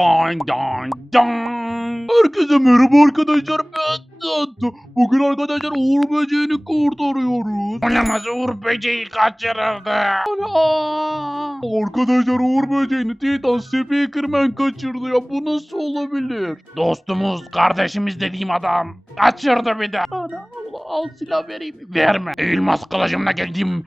Dan dan dan. Herkese merhaba arkadaşlar ben Tantu. Bugün arkadaşlar Uğur böceğini kurtarıyoruz. Olamaz Uğur böceği kaçırıldı. Ana! Arkadaşlar Uğur böceğini Titan Speakerman kaçırdı ya bu nasıl olabilir? Dostumuz, kardeşimiz dediğim adam kaçırdı bir de. Ana al silah vereyim. Verme. Elmas kılıcımla geldim.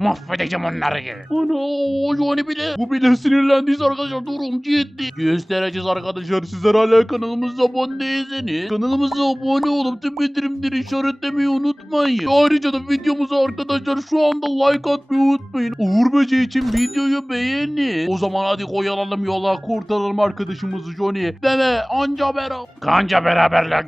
Mahvedeceğim onları. Ana o Johnny bile. Bu bile sinirlendiyse arkadaşlar durum ciddi. Göstereceğiz arkadaşlar sizler hala kanalımıza abone değilseniz. Kanalımıza abone olup tüm bildirimleri işaretlemeyi unutmayın. Ayrıca da videomuza arkadaşlar şu anda like atmayı unutmayın. Uğur Böceği için videoyu beğenin. O zaman hadi koyalım yola kurtaralım arkadaşımızı Johnny. Deme anca beraber. Kanca beraberle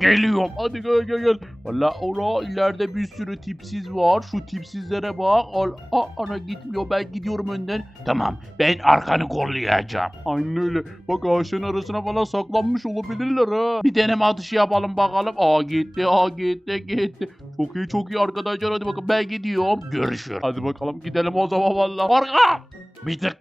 geliyorum. Hadi gel gel gel. Valla ora ileride bir sürü tipsiz var. Şu tipsizlere bak. Al, Aa, ana gitmiyor ben gidiyorum önden. Tamam ben arkanı kollayacağım. Aynen öyle. Bak ağaçların arasına falan saklanmış olabilirler ha. Bir deneme atışı yapalım bakalım. Aa gitti, aa gitti, gitti. Çok iyi, çok iyi arkadaşlar. Hadi bakalım ben gidiyorum. Görüşürüz. Hadi bakalım gidelim o zaman valla. Arka! Bir tık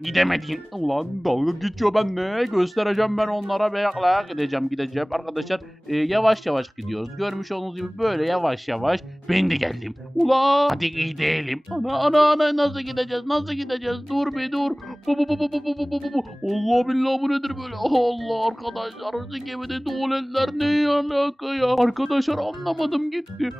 gidemedin. Ulan dalga geçiyor ben ne? Göstereceğim ben onlara beyakla. Gideceğim gideceğim. Arkadaşlar e, yavaş yavaş gidiyoruz. Görmüş olduğunuz gibi böyle yavaş yavaş. Ben de geldim. Ulan! Hadi gidelim. Ana ana ana nasıl gideceğiz? Nasıl gideceğiz? Dur bir dur. Bu bu bu bu bu bu bu bu bu bu. Allah billah bu nedir böyle? Allah arkadaşlar şu gemide tuvaletler ne alaka ya? Arkadaşlar anlamadım gitti.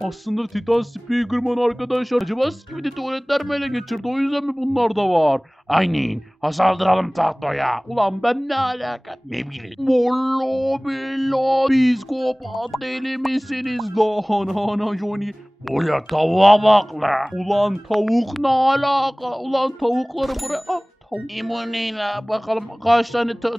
Aslında Titan Speakerman arkadaşlar. Acaba gemide tuvaletler mi ele geçirdi? O yüzden mi bunlar da var? Aynen. Ha saldıralım tahtoya. Ulan ben ne alaka? Ne bileyim. Vallahi billahi psikopat deli misiniz la ana Johnny? Ula tavuğa bak la. Ulan tavuk ne alaka? Ulan tavukları bırak. İmuniyle Bakalım kaç tane ta-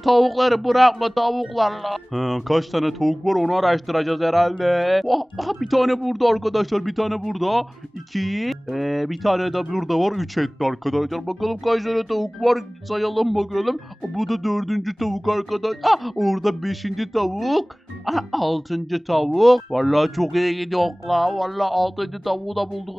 tavukları bırakma tavuklarla. Ha, kaç tane tavuk var onu araştıracağız herhalde. Ah, ah, bir tane burada arkadaşlar bir tane burada. İki. Ee, bir tane de burada var. Üç etti arkadaşlar. Bakalım kaç tane tavuk var sayalım bakalım. Bu da dördüncü tavuk arkadaş. Ah, orada beşinci tavuk. Ah, altıncı tavuk. Vallahi çok iyi gidiyor la. Vallahi altıncı tavuğu da bulduk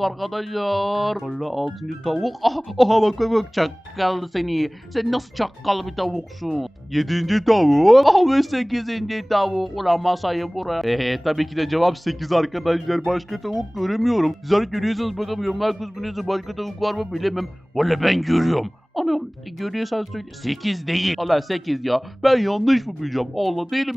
arkadaşlar. Vallahi altıncı tavuk. Ah, aha bak bak bak çakal seni. Sen nasıl çakal bir tavuksun? Yedinci tavuk. Ah ve sekizinci tavuk. Ulan masayı buraya. Eee tabii ki de cevap sekiz arkadaşlar. Başka tavuk göremiyorum. Sizler görüyorsanız bakalım yorumlar kısmınızda başka tavuk var mı bilemem. Valla ben görüyorum. Anam görüyorsan söyle. 8 değil. Allah 8 ya. Ben yanlış mı bileceğim? Allah değil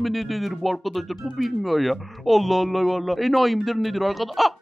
mi ne denir bu arkadaşlar? Bu bilmiyor ya. Allah Allah valla. Enayi midir nedir arkadaş? Ah!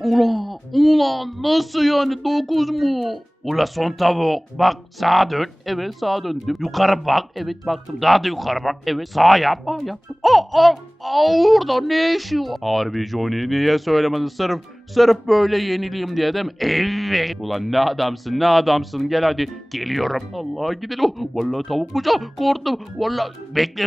Ulan, ulan nasıl yani 9 mu? Ula son tavuk. Bak sağa dön. Evet sağa döndüm. Yukarı bak. Evet baktım. Daha da yukarı bak. Evet. Sağ yap. Aa yaptım. Aa, aa, aa orada ne işi var? Harbi Johnny niye söylemedin? Sırf, sırf böyle yenileyim diye değil mi? Evet. Ulan ne adamsın ne adamsın gel hadi. Geliyorum. Allah gidelim. Vallahi tavuk mu can? Korktum. Vallahi Bekle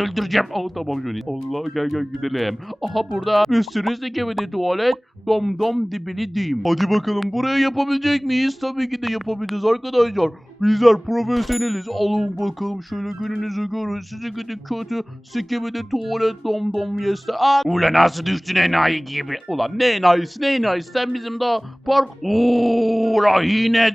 öldüreceğim. Aa tamam Johnny. Allah gel gel gidelim. Aha burada bir sürü sekemedi tuvalet. Dom dom dibili dim. Hadi bakalım buraya yapabilecek miyiz? Tabii ki de yapabileceğiz arkadaşlar. Bizler profesyoneliz. Alın bakalım şöyle gününüzü görün. Sizi gidi kötü sekemedi tuvalet dom dom yeste. Aa, Ula nasıl düştün enayi gibi. Ulan ne enayisi ne enayisi sen bizim daha park... Ula yine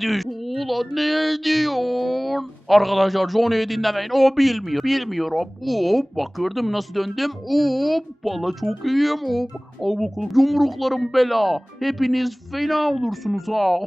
düş. Ulan ne diyorsun? Arkadaşlar Johnny'yi dinlemeyin. O bilmiyor. Bilmiyorum. Hop bak gördün mü nasıl döndüm? Hop valla çok iyiyim. Hop. Al bakalım. Yumruklarım bela. Hepiniz fena olursunuz ha.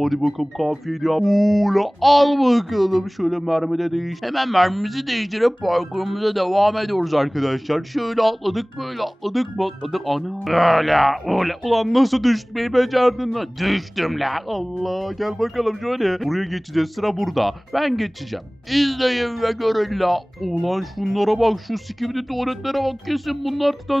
Hadi bakalım kafiye diye. Ula al bakalım. Şöyle mermi de değiş. Hemen mermimizi değiştirip parkurumuza devam ediyoruz arkadaşlar. Şöyle atladık böyle atladık mı atladık. Ana. Ula ula. Ulan nasıl düşmeyi becerdin lan? Düştüm la. Allah gel bakalım şöyle. Buraya geçeceğiz sıra burada. Ben geçeceğim. İzleyin ve görün la. Ulan şunlara bak şu sikimli tuvaletlere bak kesin bunlar Titan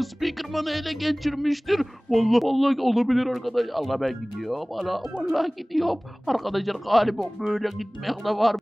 Speakerman'ı ele geçirmiştir. Vallahi vallahi olabilir arkadaş. Allah ben gidiyorum. Allah vallahi gidiyorum. Arkadaşlar galiba böyle gitmek de var.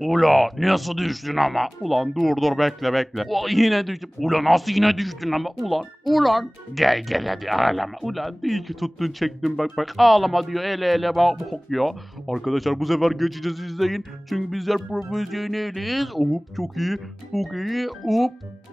Ula nasıl düştün ama. Ulan dur dur bekle bekle. O, yine düştüm. Ula nasıl yine düştün ama. Ulan ulan Gel gel hadi ağlama. Ulan iyi ki tuttun çektin bak bak ağlama diyor ele ele bak bakıyor. Arkadaşlar bu sefer geçeceğiz izleyin. Çünkü bizler profesyoneliz. Hop çok iyi çok iyi hop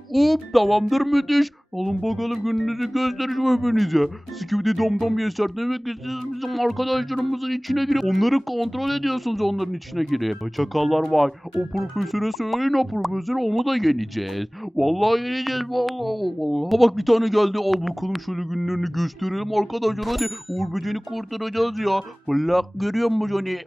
hop tamamdır müthiş. Alın bakalım gününüzü göstereceğim hepinize. Skibidi domdom yeser demek ki siz bizim arkadaşlarımızın içine girip onları kontrol ediyorsunuz onların içine girip. Çakallar var. O profesöre söyleyin o profesör onu da yeneceğiz. Vallahi yeneceğiz vallahi vallahi. Ha bak bir tane geldi al bakalım şöyle günlerini gösterelim arkadaşlar hadi. Uğur böceğini kurtaracağız ya. Vallahi görüyor musun Johnny?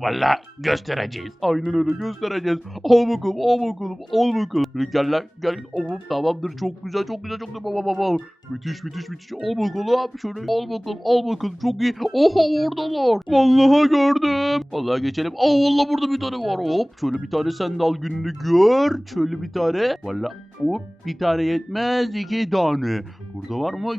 Valla göstereceğiz. Aynen öyle göstereceğiz. Al bakalım al bakalım al bakalım. Gel lan gel. Oğlum tamamdır çok güzel çok güzel çok güzel. Baba baba. Müthiş müthiş müthiş. Al bakalım şöyle al bakalım al bakalım çok iyi. Oha oradalar. Vallahi gördüm. Vallahi geçelim. Aa vallahi burada bir tane var. Hop şöyle bir tane sen de al gününü gör. Şöyle bir tane. Vallahi hop bir tane yetmez iki tane. Burada var mı?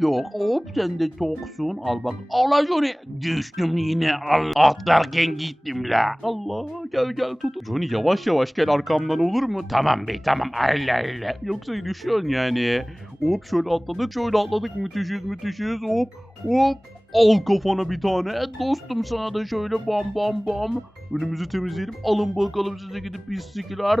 Yok. Hop sen de toksun. Al bak. Al Johnny. Düştüm yine al atlarken gittim la. Allah gel gel tut. Johnny yavaş yavaş gel arkamdan olur mu? Tamam bey tamam Allah Allah. Yoksa düşüyorsun yani. Hop şöyle atladık. Şöyle atladık. Müthişiz müthişiz. Hop hop. Al kafana bir tane. Dostum sana da şöyle bam bam bam. Önümüzü temizleyelim. Alın bakalım size gidip pislikler.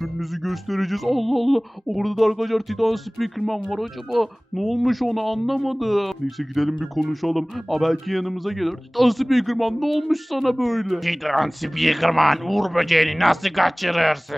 Gününüzü göstereceğiz. Allah Allah. Orada da arkadaşlar Titan Speakerman var acaba. Ne olmuş ona anlamadım. Neyse gidelim bir konuşalım. Ha belki yanımıza gelir. Titan Speakerman ne olmuş sana böyle? Titan Speakerman Uğur böceğini nasıl kaçırırsın?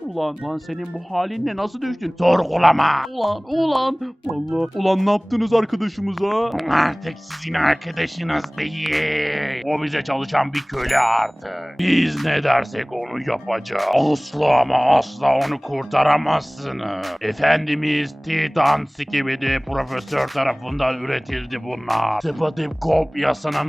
Ulan lan senin bu halinle nasıl düştün? Sorgulama. Ulan ulan. Allah. Ulan ne yaptınız arkadaşımıza? Artık sizin arkadaşınız değil. O bize çalışan bir köle artık. Biz ne dersek onu yapacağız. Asla ama asla onu kurtaramazsınız. Efendimiz Titan Skibidi Profesör tarafından üretildi bunlar. Tıpatıp kopyasının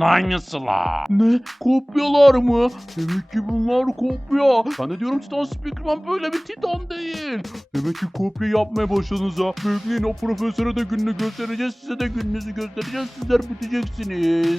aynısı la. Ne? Kopyalar mı? Demek ki bunlar kopya. Ben de diyorum Titan Speakerman böyle bir Titan değil. Demek ki kopya yapmaya başladınız ha. Bekleyin o profesöre de gününü göstereceğiz. Size de gününüzü göstereceğiz. Sizler biteceksiniz.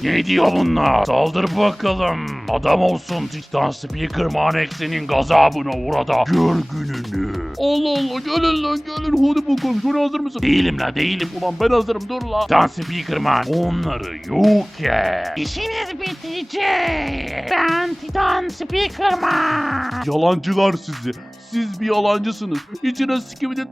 Ne diyor bunlar? Saldır bakalım. Adam olsun Titan Speakerman eksenin gazabına uğrada. Gör gününü. Allah Allah gelin lan gelin. Hadi bakalım. Şöyle hazır mısın? Değilim la değilim. Ulan ben hazırım dur la. Titan Speakerman onları yok et. İşiniz bitecek. Ben Titan Speakerman. Yalancılar sizi. Siz bir yalancısınız. İçine skibidi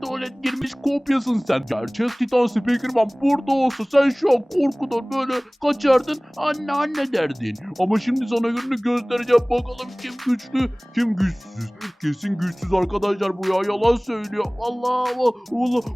tuvalet girmiş kopyasın sen. Gerçek Titan Speakerman burada olsa sen şu an korkudan böyle kaçardın anne anne derdin. Ama şimdi sana gününü göstereceğim bakalım kim güçlü kim güçsüz. Kesin güçsüz arkadaşlar bu ya yalan söylüyor. Allah Allah.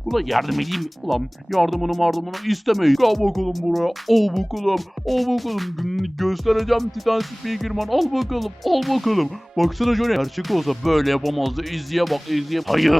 Ulan yardım edeyim mi? Ulan yardımını mardımını istemeyin. Gel bakalım buraya. Al bakalım. Al bakalım. Gününü göstereceğim Titan Speakerman. Al bakalım. Al bakalım. Baksana Johnny. Gerçek olsa böyle yapamazdı. İzliye bak izliye. Hayır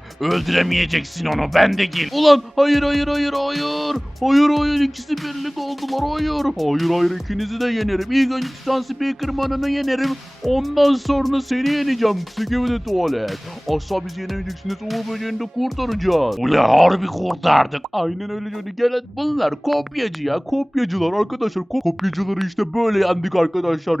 öldüremeyeceksin onu ben de gel. Ulan hayır hayır hayır hayır. Hayır hayır ikisi birlik oldular hayır. Hayır hayır ikinizi de yenerim. İlk önce Titan Speakerman'ını yenerim. Ondan sonra seni yeneceğim. Skibidi tuvalet. Asla bizi yenemeyeceksiniz. Uğur böceğini de kurtaracağız. Ula harbi kurtardık. Aynen öyle Johnny. Gel hadi. bunlar kopyacı ya. Kopyacılar arkadaşlar. Ko- kopyacıları işte böyle yendik arkadaşlar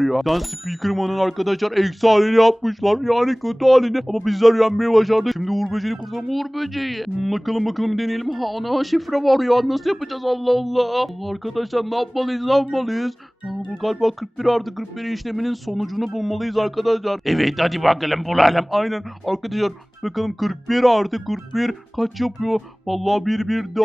ya. Dan Speakerman'ın arkadaşlar eksi halini yapmışlar. Yani kötü halini. Ama bizler yenmeyi başardık. Şimdi Uğur Böceği'ni kurtaralım. Uğur Böceği. Hmm, bakalım bakalım deneyelim. Ha ana şifre var ya. Nasıl yapacağız Allah Allah. Allah arkadaşlar ne yapmalıyız ne yapmalıyız. Bu galiba 41 artı 41 işleminin sonucunu bulmalıyız arkadaşlar. Evet hadi bakalım bulalım. Aynen arkadaşlar bakalım 41 artı 41 kaç yapıyor? Vallahi 1 1 de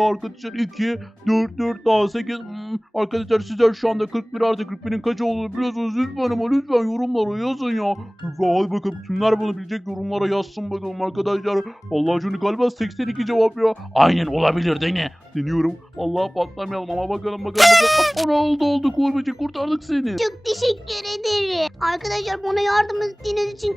arkadaşlar 2 4 4 daha 8 Hmm, arkadaşlar sizler şu anda 41 artı 41'in kaç olduğunu biliyorsunuz lütfen ama lütfen yorumlara yazın ya. Lütfen hadi bakalım kimler bunu bilecek yorumlara yazsın bakalım arkadaşlar. Vallahi şunu galiba 82 cevap ya. Aynen olabilir de ne? Deniyorum. Vallahi patlamayalım ama bakalım bakalım bakalım. Ana oldu oldu Kurbacık kurtardık seni. Çok teşekkür ederim. Arkadaşlar bana yardım ettiğiniz için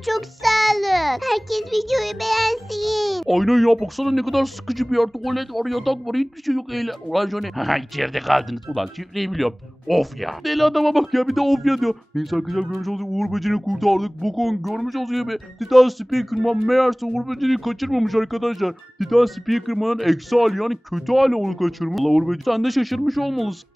çok sağ olun. Herkes videoyu beğensin. Aynen ya baksana ne kadar sıkıcı bir yer. Tuvalet var yatak var hiçbir şey yok. Eyle. Ulan Johnny. Haha içeride kaldınız. Ulan şifreyi biliyorum. Of ya. Deli adama bak ya bir de of ya diyor. Neyse arkadaşlar görmüş olduğunuz Uğur Böceğini kurtardık. Bokun görmüş olduğunuz gibi Titan Speakerman meğerse Uğur Böceğini kaçırmamış arkadaşlar. Titan Speakerman'ın eksi hali yani kötü hali onu kaçırmış. Allah Uğur Böceği sen de şaşırmış olmalısın.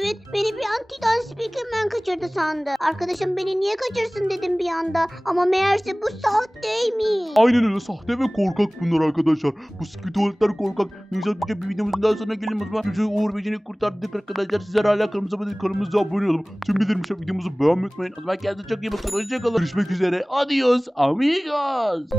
Evet beni bir an Titan Speakerman kaçırdı sandı. Arkadaşım beni niye kaçırsın dedim bir anda. Ama meğerse bu sahteymiş. Aynen öyle sahte ve korkak bunlar arkadaşlar. Bu sıkı tuvaletler korkak. Neyse arkadaşlar bir videomuzun daha sonuna gelelim o zaman. Çocuğu Uğur Böceğini kurtardık arkadaşlar. Sizler hala kanalımıza abone kanalımıza abone olun. Tüm bildirimler videomuzu beğenmeyi unutmayın. O zaman kendinize çok iyi bakın. Hoşçakalın. Görüşmek üzere. Adios amigos.